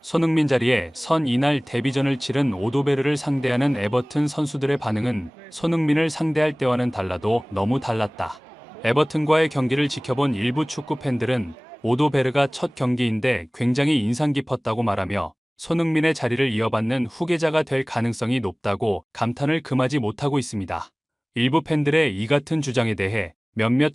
손흥민 자리에 선 이날 데뷔전을 치른 오도베르를 상대하는 에버튼 선수들의 반응은 손흥민을 상대할 때와는 달라도 너무 달랐다. 에버튼과의 경기를 지켜본 일부 축구 팬들은 오도베르가 첫 경기인데 굉장히 인상 깊었다고 말하며 손흥민의 자리를 이어받는 후계자가 될 가능성이 높다고 감탄을 금하지 못하고 있습니다. 일부 팬들의 이 같은 주장에 대해 몇몇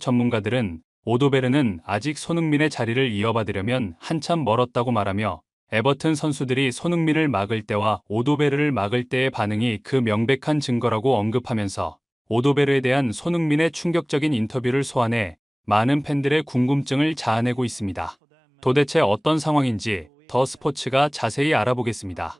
전문가들은 오도베르는 아직 손흥민의 자리를 이어받으려면 한참 멀었다고 말하며 에버튼 선수들이 손흥민을 막을 때와 오도베르를 막을 때의 반응이 그 명백한 증거라고 언급하면서 오도베르에 대한 손흥민의 충격적인 인터뷰를 소환해 많은 팬들의 궁금증을 자아내고 있습니다. 도대체 어떤 상황인지 더 스포츠가 자세히 알아보겠습니다.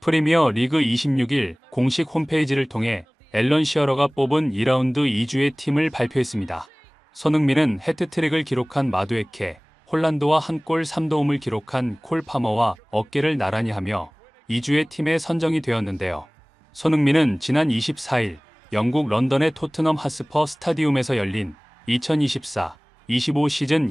프리미어 리그 26일 공식 홈페이지를 통해 앨런 시어러가 뽑은 2라운드 2주의 팀을 발표했습니다. 손흥민은 해트트릭을 기록한 마두에케, 홀란드와 한 골 3도움을 기록한 콜 파머와 어깨를 나란히 하며 2주의 팀에 선정이 되었는데요. 손흥민은 지난 24일 영국 런던의 토트넘 하스퍼 스타디움에서 열린 2024-25 시즌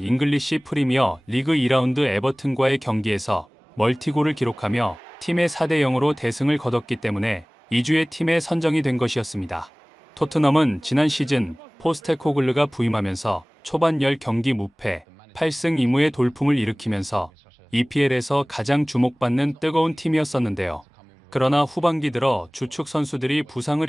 잉글리시 프리미어 리그 2라운드 에버튼과의 경기에서 멀티골을 기록하며 팀의 4대 0으로 대승을 거뒀기 때문에 2주의 팀에 선정이 된 것이었습니다. 토트넘은 지난 시즌 포스테코글르가 부임하면서 초반 10경기 무패, 8승 2무의 돌풍을 일으키면서 EPL에서 가장 주목받는 뜨거운 팀이었었는데요. 그러나 후반기 들어 주축 선수들이 부상을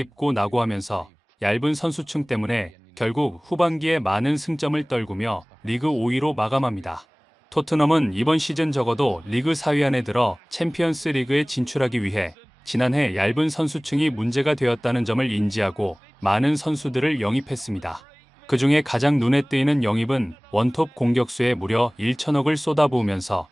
입고 나고하면서 얇은 선수층 때문에 결국 후반기에 많은 승점을 떨구며 리그 5위로 마감합니다. 토트넘은 이번 시즌 적어도 리그 4위 안에 들어 챔피언스 리그에 진출하기 위해 지난해 얇은 선수층이 문제가 되었다는 점을 인지하고 많은 선수들을 영입했습니다. 그 중에 가장 눈에 띄는 영입은 원톱 공격수에 무려 1천억을 쏟아부으면서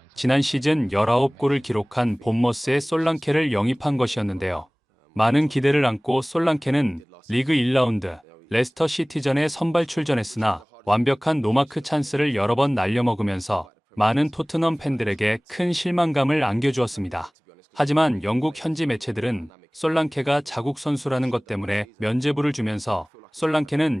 지난 시즌 19골을 기록한 본머스의 솔랑케를 영입한 것이었는데요. 많은 기대를 안고 솔랑케는 리그 1라운드 레스터 시티전에 선발 출전했으나 완벽한 노마크 찬스를 여러 번 날려먹으면서 많은 토트넘 팬들에게 큰 실망감을 안겨주었습니다. 하지만 영국 현지 매체들은 솔랑케가 자국 선수라는 것 때문에 면죄부를 주면서 솔랑케는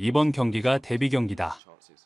이번 경기가 데뷔 경기다.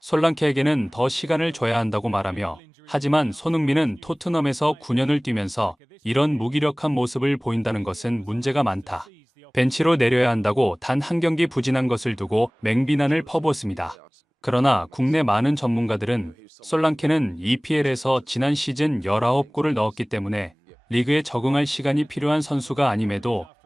솔랑케에게는 더 시간을 줘야 한다고 말하며 하지만 손흥민은 토트넘에서 9년을 뛰면서 이런 무기력한 모습을 보인다는 것은 문제가 많다. 벤치로 내려야 한다고 단 한 경기 부진한 것을 두고 맹비난을 퍼부었습니다. 그러나 국내 많은 전문가들은 솔랑케는 EPL에서 지난 시즌 19골을 넣었기 때문에 리그에 적응할 시간이 필요한 선수가 아님에도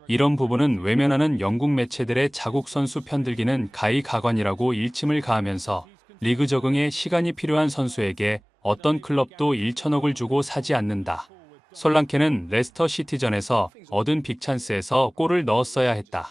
이런 부분은 외면하는 영국 매체들의 자국 선수 편들기는 가이가관이라고 일침을 가하면서 리그 적응에 시간이 필요한 선수에게 어떤 클럽도 1천억을 주고 사지 않는다. 솔랑케는 레스터 시티전에서 얻은 빅찬스에서 골을 넣었어야 했다.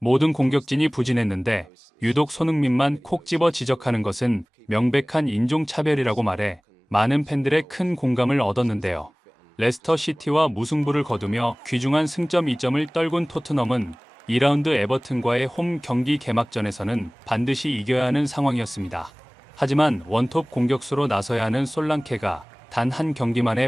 모든 공격진이 부진했는데 유독 손흥민만 콕 집어 지적하는 것은 명백한 인종차별이라고 말해 많은 팬들의 큰 공감을 얻었는데요. 레스터 시티와 무승부를 거두며 귀중한 승점 2점을 떨군 토트넘은 2라운드 에버튼과의 홈 경기 개막전에서는 반드시 이겨야 하는 상황이었습니다. 하지만 원톱 공격수로 나서야 하는 솔랑케가 단 한 경기만에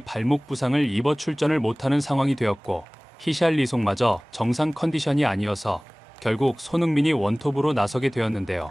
발목 부상을 입어 출전을 못하는 상황이 되었고 히샬리송마저 정상 컨디션이 아니어서 결국 손흥민이 원톱으로 나서게 되었는데요.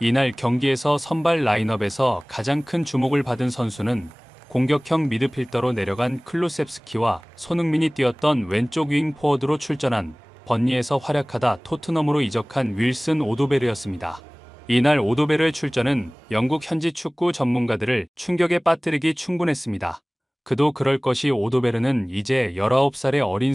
이날 경기에서 선발 라인업에서 가장 큰 주목을 받은 선수는 공격형 미드필더로 내려간 클루셉스키와 손흥민이 뛰었던 왼쪽 윙 포워드로 출전한 번니에서 활약하다 토트넘으로 이적한 윌슨 오도베르였습니다. 이날 오도베르의 출전은 영국 현지 축구 전문가들을 충격에 빠뜨리기 충분했습니다. 그도 그럴 것이 오도베르는 이제 19살의 어린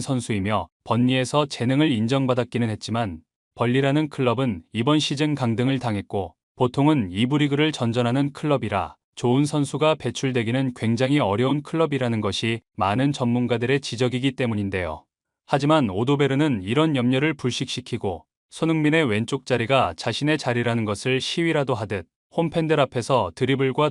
선수이며 번니에서 재능을 인정받았기는 했지만 벌리라는 클럽은 이번 시즌 강등을 당했고 보통은 2부 리그를 전전하는 클럽이라 좋은 선수가 배출되기는 굉장히 어려운 클럽이라는 것이 많은 전문가들의 지적이기 때문인데요. 하지만 오도베르는 이런 염려를 불식시키고 손흥민의 왼쪽 자리가 자신의 자리라는 것을 시위라도 하듯 홈팬들 앞에서 드리블과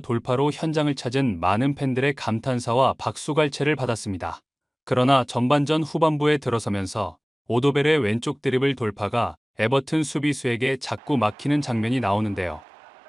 돌파로 현장을 찾은 많은 팬들의 감탄사와 박수갈채를 받았습니다. 그러나 전반전 후반부에 들어서면서 오도벨의 왼쪽 드리블 돌파가 에버튼 수비수에게 자꾸 막히는 장면이 나오는데요.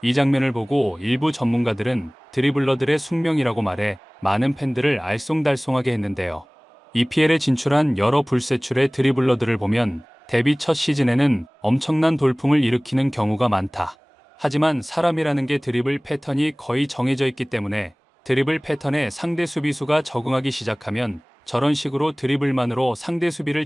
이 장면을 보고 일부 전문가들은 드리블러들의 숙명이라고 말해 많은 팬들을 알쏭달쏭하게 했는데요. EPL에 진출한 여러 불세출의 드리블러들을 보면 데뷔 첫 시즌에는 엄청난 돌풍을 일으키는 경우가 많다. 하지만 사람이라는 게 드리블 패턴이 거의 정해져 있기 때문에 드리블 패턴에 상대 수비수가 적응하기 시작하면 저런 식으로 드리블만으로 상대 수비를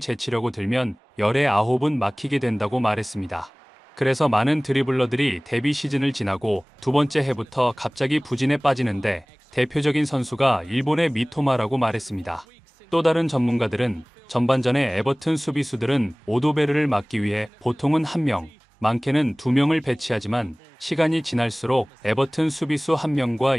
제치려고 들면 열의 아홉은 막히게 된다고 말했습니다. 그래서 많은 드리블러들이 데뷔 시즌을 지나고 두 번째 해부터 갑자기 부진에 빠지는데 대표적인 선수가 일본의 미토마라고 말했습니다. 또 다른 전문가들은 전반전에 에버튼 수비수들은 오도베르를 막기 위해 보통은 한 명, 많게는 두 명을 배치하지만 시간이 지날수록 에버튼 수비수 한 명과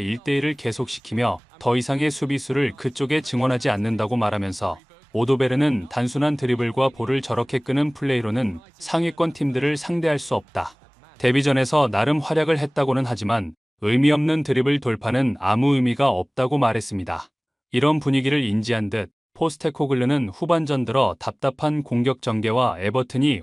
1대1을 계속시키며 더 이상의 수비수를 그쪽에 증원하지 않는다고 말하면서 오도베르는 단순한 드리블과 볼을 저렇게 끄는 플레이로는 상위권 팀들을 상대할 수 없다. 데뷔전에서 나름 활약을 했다고는 하지만 의미 없는 드리블 돌파는 아무 의미가 없다고 말했습니다. 이런 분위기를 인지한 듯 포스테코글르는 후반전 들어 답답한 공격 전개와 에버튼이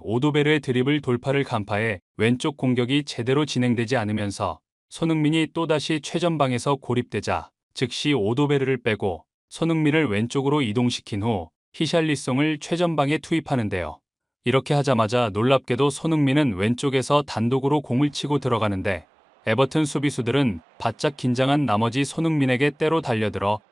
오도베르의 드리블 돌파를 간파해 왼쪽 공격이 제대로 진행되지 않으면서 손흥민이 또다시 최전방에서 고립되자 즉시 오도베르를 빼고 손흥민을 왼쪽으로 이동시킨 후 히샬리송을 최전방에 투입하는데요. 이렇게 하자마자 놀랍게도 손흥민은 왼쪽에서 단독으로 공을 치고 들어가는데 에버튼 수비수들은 바짝 긴장한 나머지 손흥민에게 때로 달려들어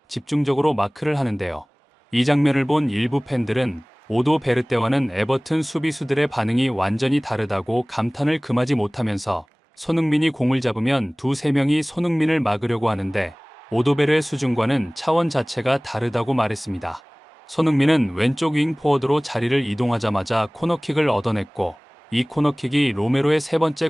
집중적으로 마크를 하는데요. 이 장면을 본 일부 팬들은 오도 베르테와는 에버튼 수비수들의 반응이 완전히 다르다고 감탄을 금하지 못하면서 손흥민이 공을 잡으면 두세 명이 손흥민을 막으려고 하는데 오도베르의 수준과는 차원 자체가 다르다고 말했습니다. 손흥민은 왼쪽 윙 포워드로 자리를 이동하자마자 코너킥을 얻어냈고 이 코너킥이 로메로의 세 번째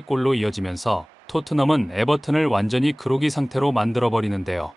골로 이어지면서 토트넘은 에버튼을 완전히 그로기 상태로 만들어버리는데요.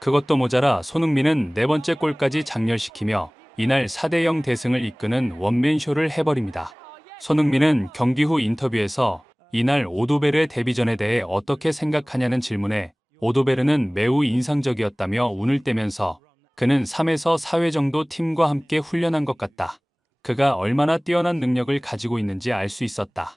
그것도 모자라 손흥민은 네 번째 골까지 장렬시키며 이날 4대0 대승을 이끄는 원맨쇼를 해버립니다. 손흥민은 경기 후 인터뷰에서 이날 오도베르의 데뷔전에 대해 어떻게 생각하냐는 질문에 오도베르는 매우 인상적이었다며 운을 떼면서 그는 3에서 4회 정도 팀과 함께 훈련한 것 같다. 그가 얼마나 뛰어난 능력을 가지고 있는지 알 수 있었다.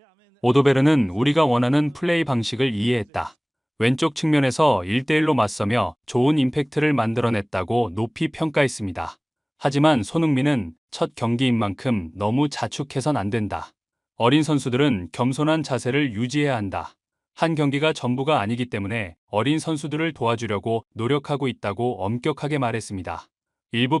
오도베르는 우리가 원하는 플레이 방식을 이해했다. 왼쪽 측면에서 1대1로 맞서며 좋은 임팩트를 만들어냈다고 높이 평가했습니다. 하지만 손흥민은 첫 경기인 만큼 너무 자축해선 안 된다. 어린 선수들은 겸손한 자세를 유지해야 한다. 한 경기가 전부가 아니기 때문에 어린 선수들을 도와주려고 노력하고 있다고 엄격하게 말했습니다. 일부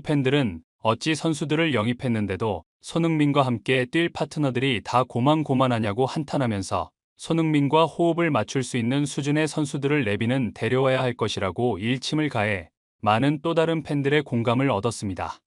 팬들은 어찌 선수들을 영입했는데도 손흥민과 함께 뛸 파트너들이 다 고만고만하냐고 한탄하면서 손흥민과 호흡을 맞출 수 있는 수준의 선수들을 내비는 데려와야 할 것이라고 일침을 가해 많은 또 다른 팬들의 공감을 얻었습니다.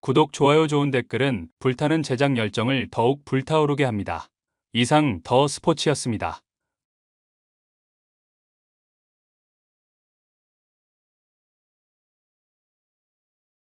구독, 좋아요, 좋은 댓글은 불타는 제작 열정을 더욱 불타오르게 합니다. 이상 더 스포츠였습니다.